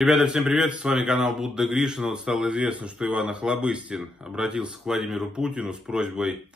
Ребята, всем привет, с вами канал Будда Гришин. Вот стало известно, что Иван Охлобыстин обратился к Владимиру Путину с просьбой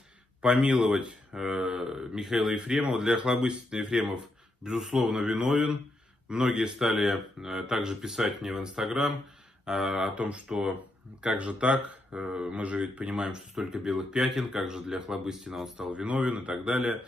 помиловать э, Михаила Ефремова. Для Охлобыстина Ефремов, безусловно, виновен. Многие стали э, также писать мне в Инстаграм э, о том, что как же так, э, мы же ведь понимаем, что столько белых пятен, как же для Охлобыстина он стал виновен и так далее.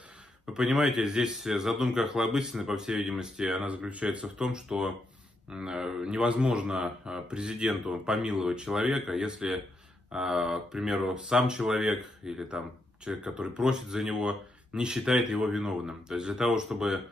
Вы понимаете, здесь задумка Охлобыстина, по всей видимости, она заключается в том, что невозможно э, президенту помиловать человека, если, э, к примеру, сам человек или там человек, который просит за него, не считает его виновным. То есть для того, чтобы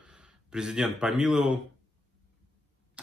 президент помиловал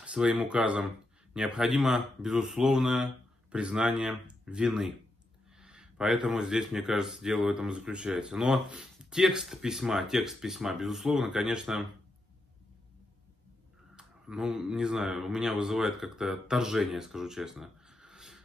своим указом, необходимо безусловное признание вины. Поэтому здесь, мне кажется, дело в этом и заключается. Но текст письма, текст письма, безусловно, конечно, ну, не знаю, у меня вызывает как-то торжение, скажу честно.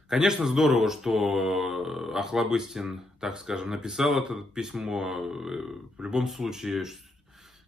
Конечно, здорово, что Охлобыстин, так скажем, написал это письмо. В любом случае,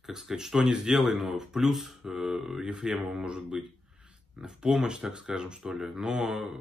как сказать, что не сделай, но в плюс э, Ефремову может быть. В помощь, так скажем, что ли. Но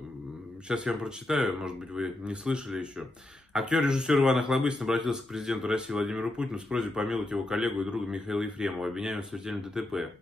сейчас я вам прочитаю, может быть, вы не слышали еще. Актер-режиссер Иван Охлобыстин обратился к президенту России Владимиру Путину с просьбой помиловать его коллегу и друга Михаила Ефремова, обвиняемого в смертельном ДТП.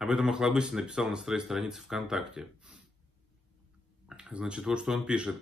Об этом Охлобыстин написал на своей странице ВКонтакте. Значит, вот что он пишет.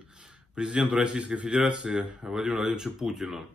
Президенту Российской Федерации Владимиру Владимировичу Путину.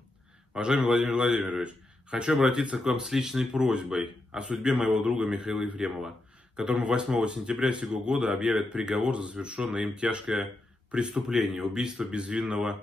Уважаемый Владимир Владимирович, хочу обратиться к вам с личной просьбой о судьбе моего друга Михаила Ефремова, которому 8 сентября сего года объявят приговор за совершенное им тяжкое преступление, убийство безвинного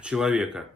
человека.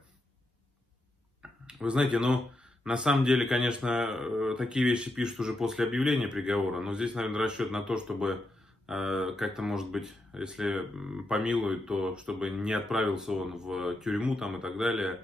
Вы знаете, ну, на самом деле, конечно, э, такие вещи пишут уже после объявления приговора, но здесь, наверное, расчет на то, чтобы э, как-то, может быть, если помилуют, то чтобы не отправился он в тюрьму там и так далее.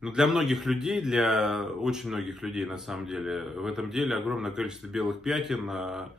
Но для многих людей, для очень многих людей, на самом деле, в этом деле огромное количество белых пятен. А,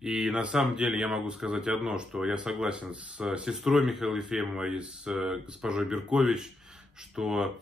и на самом деле я могу сказать одно, что я согласен с сестрой Михаила Ефремова и с э, госпожой Беркович, что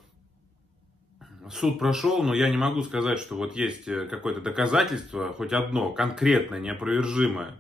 суд прошел, но я не могу сказать, что вот есть э, какое-то доказательство, хоть одно, конкретное, неопровержимое,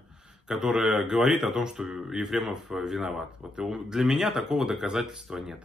которое говорит о том, что Ефремов э, виноват. Вот для меня такого доказательства нет.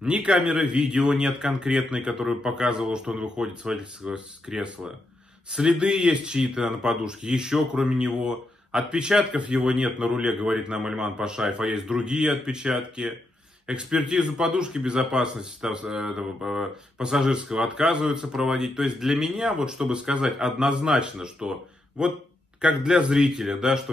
Ни камеры видео нет конкретной, которая показывала, что он выходит с водительского кресла. Следы есть чьи-то на подушке, еще кроме него. Отпечатков его нет на руле, говорит нам Ильман Пашаев, а есть другие отпечатки. Экспертизу подушки безопасности э, э, пассажирского отказываются проводить. То есть для меня, вот чтобы сказать однозначно, что вот как для зрителя, да, что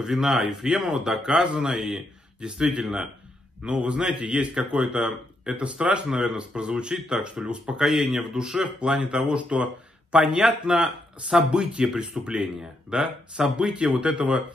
вина Ефремова доказана и действительно, ну, вы знаете, есть какое-то, это страшно, наверное, прозвучит так, что ли, успокоение в душе в плане того, что понятно событие преступления, да, событие вот этого,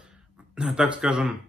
так скажем,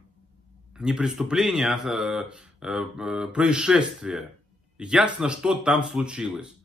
не преступления, а э, происшествие. Ясно, что там случилось.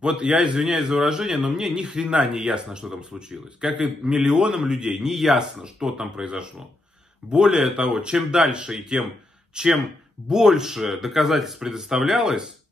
Вот я извиняюсь за выражение, но мне ни хрена не ясно, что там случилось. Как и миллионам людей не ясно, что там произошло. Более того, чем дальше и тем, чем больше доказательств предоставлялось,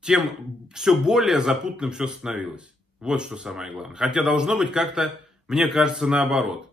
тем все более запутанным все становилось. Вот что самое главное. Хотя должно быть как-то, мне кажется, наоборот.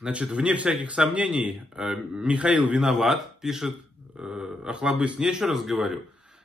Значит, вне всяких сомнений, э, Михаил виноват, пишет э, Охлобыстин. Я еще раз говорю,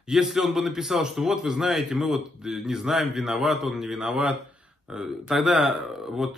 если он бы написал, что вот вы знаете, мы вот э, не знаем, виноват он, не виноват, тогда вот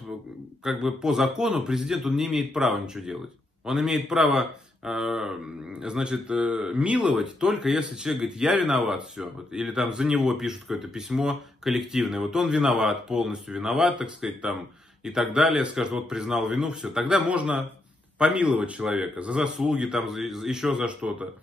как бы по закону президент он не имеет права ничего делать. Он имеет право значит, миловать только если человек говорит, я виноват, все. Или там за него пишут какое-то письмо коллективное, вот он виноват, полностью виноват, так сказать, там, и так далее, скажет, вот признал вину, все, тогда можно помиловать человека за заслуги, там, за, еще за что-то.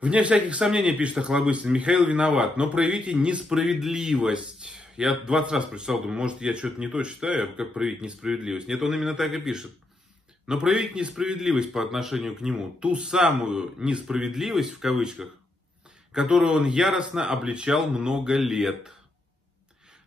Вне всяких сомнений, пишет Охлобыстин, Михаил виноват, но проявите несправедливость. Я 20 раз прочитал, думаю, может, я что-то не то читаю, как проявить несправедливость. Нет, он именно так и пишет. Но проявить несправедливость по отношению к нему, ту самую несправедливость, в кавычках, которую он яростно обличал много лет –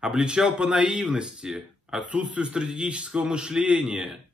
обличал по наивности, отсутствию стратегического мышления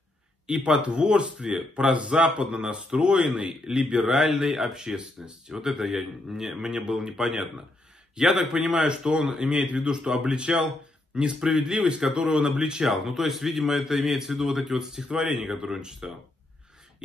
и потворстве прозападно настроенной либеральной общественности. Вот это я, не, мне было непонятно. Я так понимаю, что он имеет в виду, что обличал несправедливость, которую он обличал. Ну, то есть, видимо, это имеется в виду вот эти вот стихотворения, которые он читал.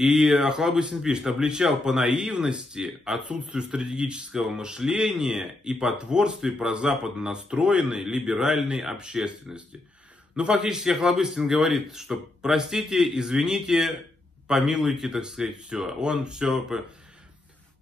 И Охлобыстин пишет, обличал по наивности, отсутствию стратегического мышления и потворстве про западно настроенной либеральной общественности. Ну, фактически Охлобыстин говорит, что простите, извините, помилуйте, так сказать, все. Он все...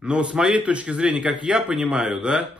Но с моей точки зрения, как я понимаю, да,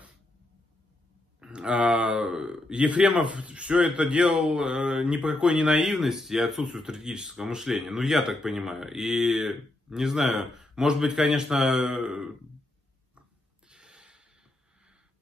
Ефремов все это делал э, ни по какой не наивности и отсутствию стратегического мышления. Ну, я так понимаю. И не знаю, может быть, конечно,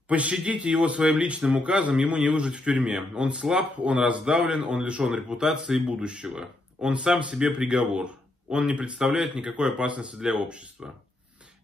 пощадите его своим личным указом, ему не выжить в тюрьме. Он слаб, он раздавлен, он лишен репутации и будущего. Он сам себе приговор. Он не представляет никакой опасности для общества.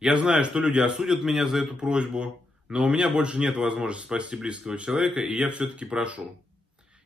Я знаю, что люди осудят меня за эту просьбу, но у меня больше нет возможности спасти близкого человека, и я все-таки прошу.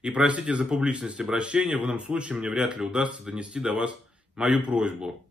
И простите за публичность обращения, в ином случае мне вряд ли удастся донести до вас мою просьбу.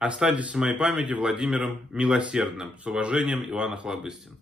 Останьтесь в моей памяти Владимиром Милосердным. С уважением, Иван Охлобыстин.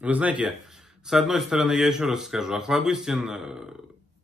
Вы знаете, с одной стороны, я еще раз скажу, Охлобыстин э,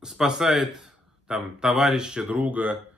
спасает там товарища, друга,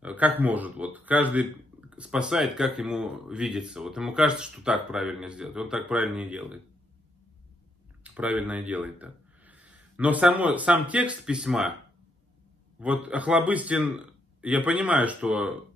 как может. Вот каждый спасает, как ему видится. Вот ему кажется, что так правильно сделать. Он так правильно и делает. Правильно и делает так. Но само, сам текст письма, вот Охлобыстин, я понимаю, что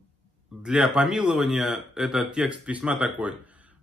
для помилования этот текст письма такой.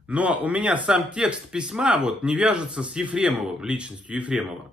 Но у меня сам текст письма вот не вяжется с Ефремовым, личностью Ефремова.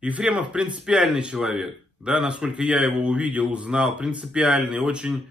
Ефремов принципиальный человек да, насколько я его увидел, узнал, принципиальный, очень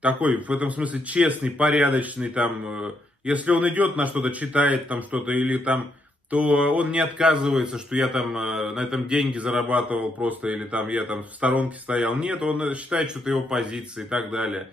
такой, в этом смысле, честный, порядочный, там, э, если он идет на что-то, читает там что-то, или там, то он не отказывается, что я там э, на этом деньги зарабатывал просто, или там я там в сторонке стоял. Нет, он считает, что это его позиция и так далее.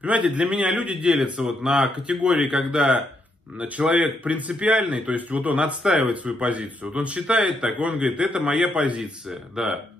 Понимаете, для меня люди делятся вот на категории, когда человек принципиальный, то есть вот он отстаивает свою позицию. Вот он считает так, он говорит, это моя позиция, да.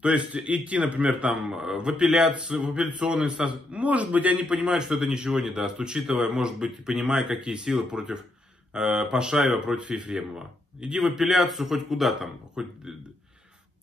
То есть идти, например, там в апелляцию, в апелляционную инстанцию. Может быть, они понимают, что это ничего не даст, учитывая, может быть, понимая, какие силы против э, Пашаева, против Ефремова. Иди в апелляцию хоть куда там, хоть,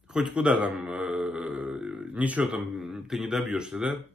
хоть куда там, э, ничего там ты не добьешься, да?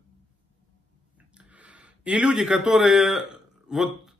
И люди, которые вот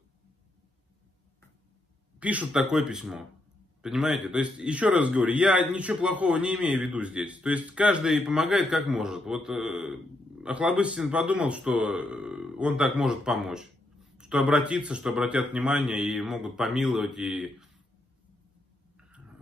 пишут такое письмо, Понимаете? То есть, еще раз говорю, я ничего плохого не имею в виду здесь. То есть, каждый помогает как может. Вот э, Охлобыстин подумал, что э, он так может помочь. Что обратиться, что обратят внимание и могут помиловать. И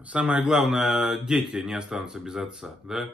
самое главное, дети не останутся без отца. Да?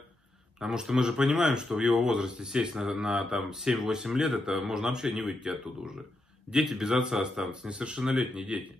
Потому что мы же понимаем, что в его возрасте сесть на, на там, 7-8 лет, это можно вообще не выйти оттуда уже. Дети без отца останутся, несовершеннолетние дети.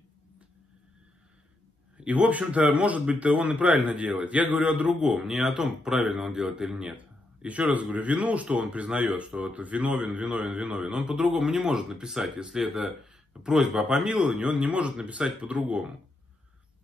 И, в общем-то, может быть, он и правильно делает. Я говорю о другом, не о том, правильно он делает или нет. Еще раз говорю, вину, что он признает, что это виновен, виновен, виновен, он по-другому не может написать. Если это просьба о помиловании, он не может написать по-другому.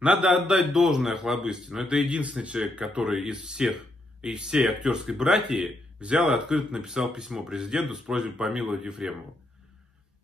Надо отдать должное Хлобыстину. Это единственный человек, который из всех, из всей актерской братьи взял и открыто написал письмо президенту с просьбой помиловать Ефремова.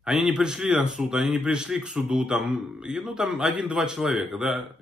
Они не пришли на суд, они не пришли к суду, там, ну, там один-два человека, да.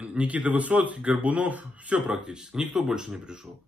Никита Высоцкий, Горбунов, все практически, никто больше не пришел.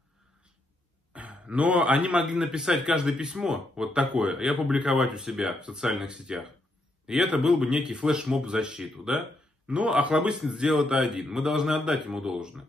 Но они могли написать каждое письмо, вот такое, и опубликовать у себя в социальных сетях. И это был бы некий флешмоб в защиту, да. Но Охлобыстин сделал это один, мы должны отдать ему должное.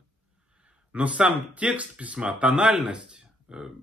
Но сам текст письма, тональность, э,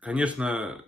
конечно,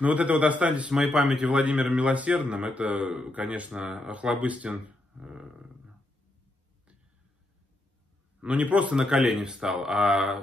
ну вот это вот останьтесь в моей памяти Владимиром Милосердным, это, конечно, Охлобыстин, э, ну не просто на колени встал, а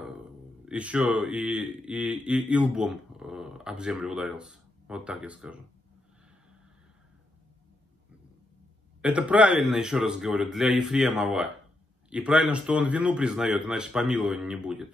еще и, и, и, и лбом э, об землю ударился. Вот так я скажу. Это правильно, еще раз говорю, для Ефремова. И правильно, что он вину признает, иначе помилования не будет.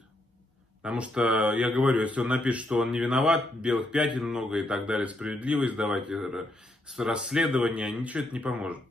Потому что, я говорю, если он напишет, что он не виноват, белых пятен много и так далее, справедливость давайте, расследование, ничего это не поможет.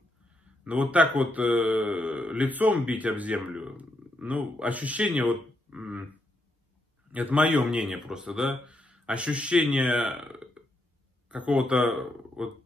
Но вот так вот э, лицом бить об землю, ну, ощущение вот, Это мое мнение просто, да. Ощущение какого-то вот,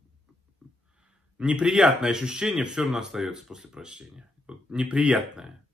неприятное ощущение все равно остается после прочтения. Вот, неприятное.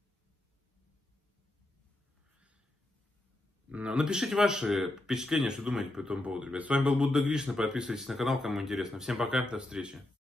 Напишите ваши впечатления, что думаете по этому поводу, ребят. С вами был Будда Гришна. Подписывайтесь на канал, кому интересно. Всем пока, до встречи.